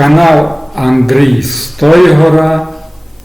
Канал Андрій Стойгора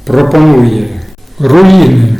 пропонує руїни.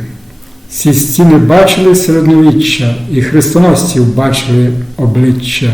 Ці стіни бачили середньовіччя, і хрестоносців бачили обличчя.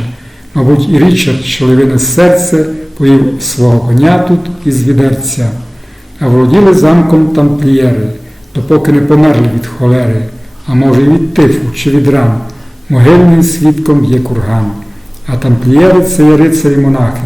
Мабуть, і Річард, що серце, повів свого коня тут із відерця, а володіли замком тамплієри, допоки не померли від холери, а може й від тифу чи від ран. Могильним свідком є курган. А тамплієри це є рицарі монахи,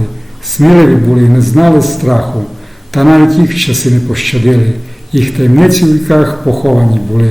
сміливі були і не знали страху, та навіть їх часи не пощадили, їх таємниці в віках поховані були.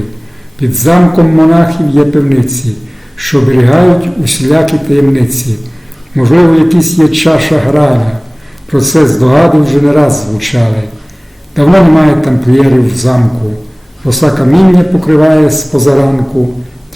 Під замком монахів є пивниці, що оберігають усілякі таємниці. Можливо, якісь є чаша граля, про це здогади вже не раз звучали. Давно немає тамплієрів в замку, роса каміння покриває з позаранку,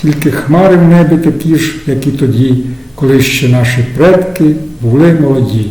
тільки хмари в небі такі ж, як і тоді, коли ще наші предки були молоді.